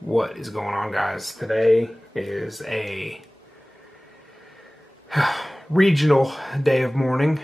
What is going on, guys? Today is a regional day of mourning.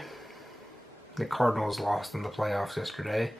The Cardinals lost in the playoffs yesterday,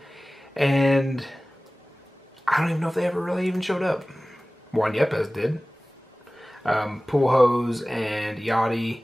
and I don't even know if they ever really even showed up. Juan Yepez did. Um, Pujols and Yadi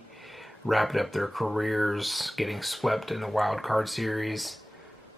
wrapped up their careers getting swept in the wild card series.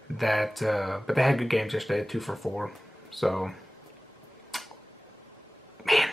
That, uh, but they had good games yesterday, two for four. So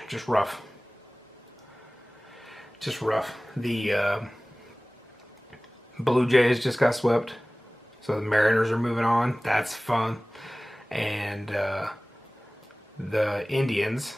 just rough. Just rough. The uh, Blue Jays just got swept, so the Mariners are moving on. That's fun. And uh, the Indians,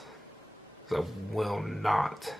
so will not,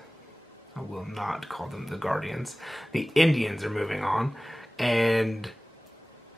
I will not call them the Guardians. The Indians are moving on, and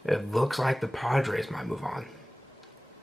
it looks like the Padres might move on,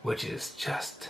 which is just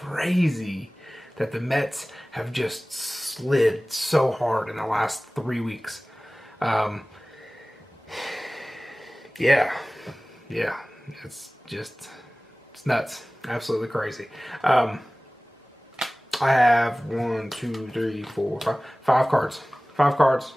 crazy that the Mets have just slid so hard in the last three weeks. Um, yeah, yeah, it's just it's nuts, absolutely crazy. Um, I have one, two, three, four, five, five cards, five cards.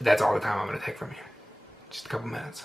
That's all the time I'm going to take from you. Just a couple minutes.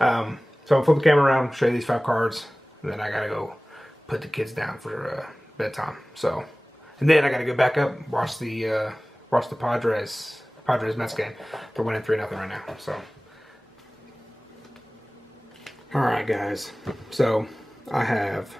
Um, so I'll flip the camera around, show you these five cards, and then I gotta go put the kids down for uh, bedtime. So, and then I got to go back up watch the uh, watch the Padres Padres Mets game. They're winning three nothing right now. So, all right, guys. So I have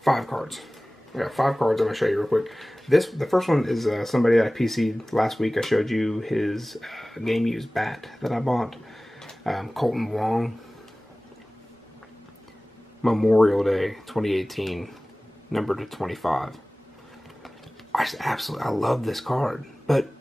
five cards. I got five cards. I'm gonna show you real quick. This the first one is uh, somebody that I PC'd last week. I showed you his uh, game used bat that I bought. Um, Kolten Wong Memorial Day 2018, number to 25. I just absolutely, I love this card. But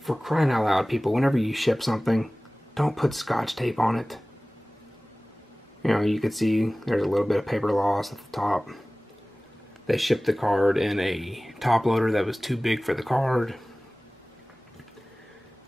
for crying out loud, people, whenever you ship something, don't put scotch tape on it. You know, you can see there's a little bit of paper loss at the top. They shipped the card in a top loader that was too big for the card.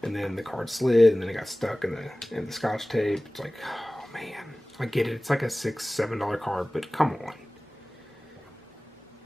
And then the card slid and then it got stuck in the in the scotch tape. It's like, oh man. I get it. It's like a six, seven dollar card, but come on.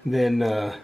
Then uh,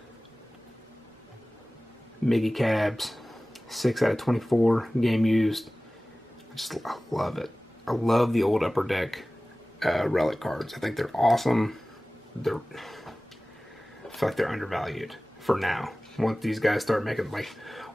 Miggy Cabs, six out of twenty-four game used. I just I love it. I love the old upper deck uh, relic cards. I think they're awesome. They're I feel like they're undervalued for now. Once these guys start making like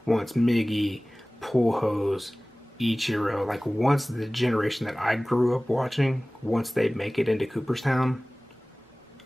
once Miggy, Pujols, Ichiro, like once the generation that I grew up watching, once they make it into Cooperstown,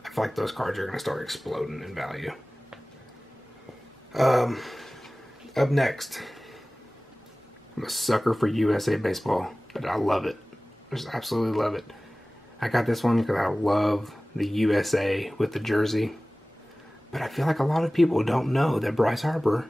I feel like those cards are going to start exploding in value. Um, up next, I'm a sucker for USA Baseball, but I love it. I just absolutely love it. I got this one because I love the USA with the jersey. But I feel like a lot of people don't know that Bryce Harper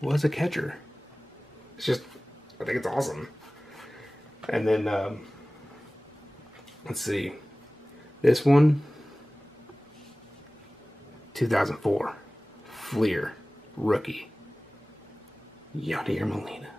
was a catcher. It's just I think it's awesome. And then, um, let's see. This one, 2004. Fleer, rookie. Yadier Molina.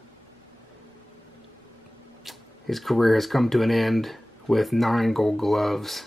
His career has come to an end with nine gold gloves,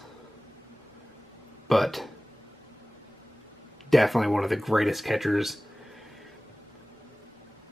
but definitely one of the greatest catchers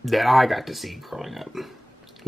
that I got to see growing up.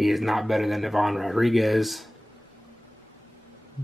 He is not better than Ivan Rodriguez,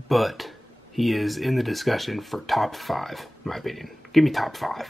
but he is in the discussion for top five, in my opinion. Give me top five.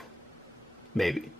Maybe.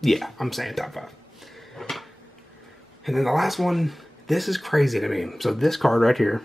Yeah, I'm saying top five. And then the last one, this is crazy to me. So this card right here,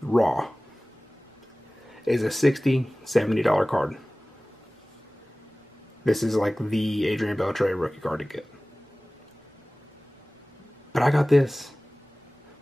Raw, is a 60 $70 card. This is like the Adrian Beltre rookie card to get. I got this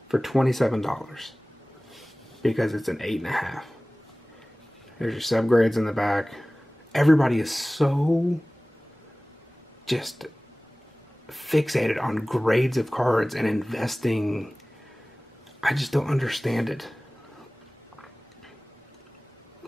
for $27 because it's an 8.5. There's your subgrades in the back. Everybody is so just fixated on grades of cards and investing. I just don't understand it.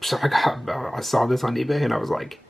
So I got, I saw this on eBay and I was like,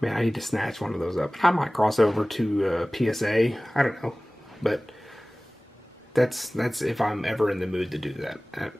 man, I need to snatch one of those up. I might cross over to uh, PSA. I don't know, but that's that's if I'm ever in the mood to do that. Uh,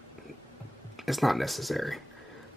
It's not necessary.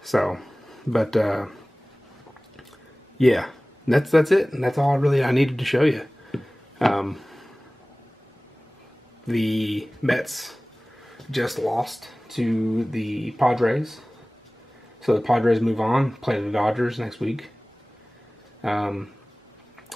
So, but uh, yeah, that's that's it. And that's all I really I needed to show you. Um, the Mets just lost to the Padres. So the Padres move on, play the Dodgers next week. Um,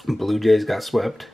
Blue Jays got swept.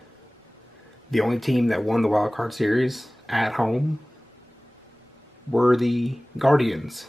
The only team that won the wild card series at home were the Guardians.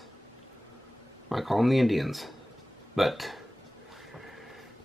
I call them the Indians. But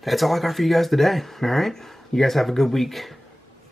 that's all I got for you guys today. All right? You guys have a good week.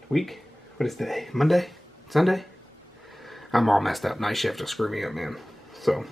Week? What is today? Monday? Sunday? I'm all messed up. Night shift will screw me up, man. So,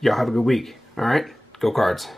y'all have a good week. All right? Go cards.